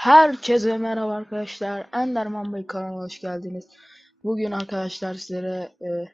Herkese merhaba arkadaşlar. Enderman Bey kanalına hoş geldiniz. Bugün arkadaşlar sizlere e,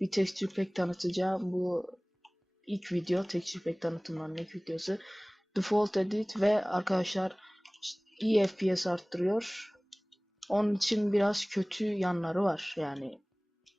bir texture pack tanıtacağım. Bu ilk video texture pack tanıtımlarının ilk videosu. Default Edit ve arkadaşlar iyi FPS arttırıyor. Onun için biraz kötü yanları var. Yani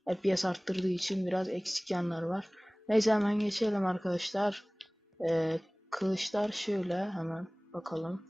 FPS arttırdığı için biraz eksik yanları var. Neyse hemen geçelim arkadaşlar. E, kılıçlar şöyle hemen bakalım.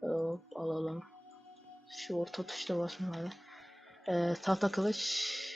Hop alalım. Şu orta tuşta basmaları. Ee, tahta kılıç.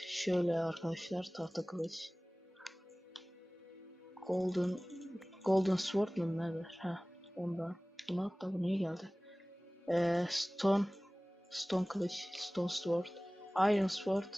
Şöyle arkadaşlar tahta kılıç. Golden Golden Sword mu nedir? Ha, ondan. Buna hatta bu niye geldi? Ee, stone Stone kılıç, Stone Sword, Iron Sword.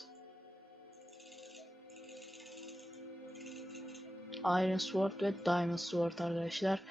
Iron Sword ve Diamond Sword arkadaşlar.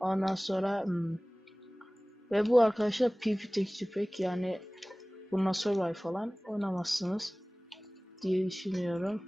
Ondan sonra hmm, ve bu arkadaşlar PvP texture pack yani bununla survive falan oynamazsınız diye düşünüyorum.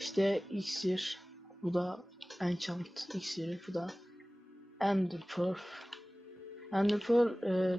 İşte iksir bu da enchant iksiri bu da ender pearl. Ender pearl e,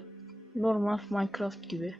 normal Minecraft gibi.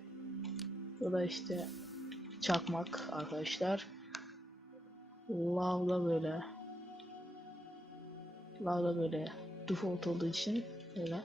Bu da işte çakmak arkadaşlar. Lavda böyle. Lavda böyle default olduğu için Öyle.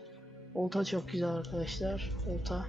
Olta çok güzel arkadaşlar. Olta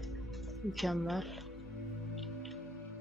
mükemmel.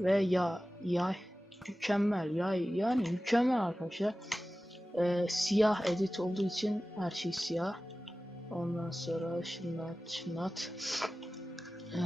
Ve ya yay mükemmel. Yay yani mükemmel arkadaşlar. Ee, siyah edit olduğu için her şey siyah. Ondan sonra şunu at. Ee,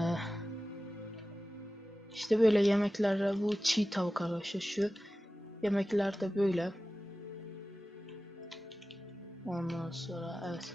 işte böyle yemeklerde bu çiğ tavuk arkadaşlar şu yemeklerde böyle. Ondan sonra evet.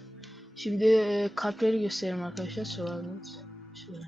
Şimdi e, kalpleri göstereyim arkadaşlar sorarsanız. Şöyle.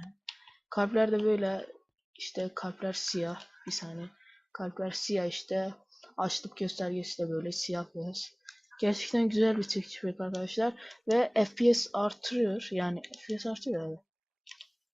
Kalpler de böyle işte kalpler siyah bir saniye. Kalpler siyah işte. Açlık göstergesi de böyle siyah beyaz. Gerçekten güzel bir pack arkadaşlar. Ve FPS artırıyor. Yani FPS artıyor abi.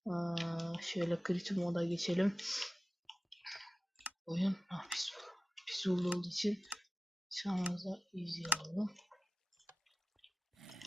Aa, şöyle kritik moda geçelim. Oyun ah, peaceful. Peaceful olduğu için an easy aldım.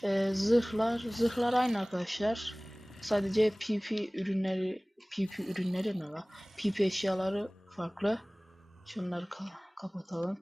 Ee, zırhlar, zırhlar aynı arkadaşlar. Sadece PP ürünleri, PP ürünleri ne la? PP eşyaları farklı. Şunları ka kapatalım.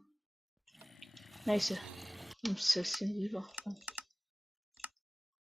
Neyse. Sesini bir bak.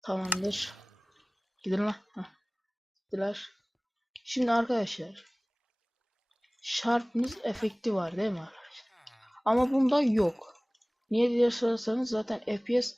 Tamamdır. Gidin lan. Heh. Gittiler. Şimdi arkadaşlar. Sharpness efekti var değil mi arkadaşlar? Ama bunda yok. Niye diye sorarsanız zaten FPS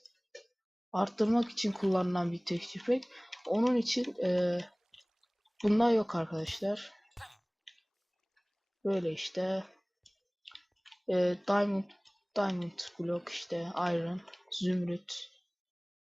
arttırmak için kullanılan bir pack. Onun için e, bunlar yok arkadaşlar. Böyle işte e, diamond diamond block işte iron, zümrüt,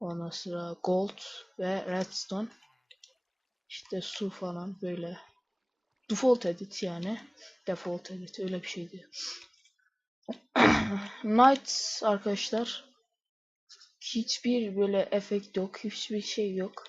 ondan sonra gold ve redstone. İşte su falan böyle. Default edit yani. Default edit öyle bir şeydi. Night arkadaşlar hiçbir böyle efekt yok. Hiçbir şey yok.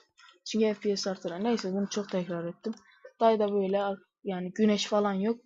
Çünkü FPS artıran. Neyse bunu çok tekrar ettim. Dayda böyle yani güneş falan yok.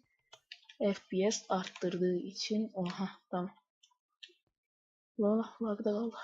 FPS arttırdığı için. Oha tamam. Valla lagda kaldı.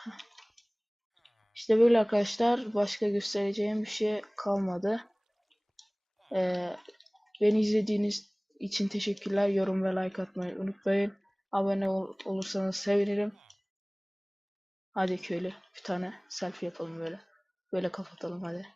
İşte böyle arkadaşlar. Başka göstereceğim bir şey kalmadı. Ee, beni izlediğiniz için teşekkürler. Yorum ve like atmayı unutmayın. Abone ol olursanız sevinirim. Hadi köylü bir tane selfie yapalım böyle. Böyle kapatalım hadi.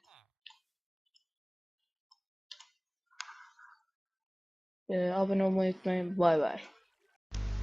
Ee, abone olmayı unutmayın. Bay bay.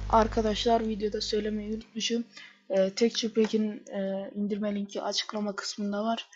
Arkadaşlar videoda söylemeyi unutmuşum. Ee, Texture Pack'in e, indirme linki açıklama kısmında var.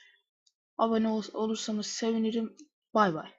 Abone ol olursanız sevinirim. Bay bay.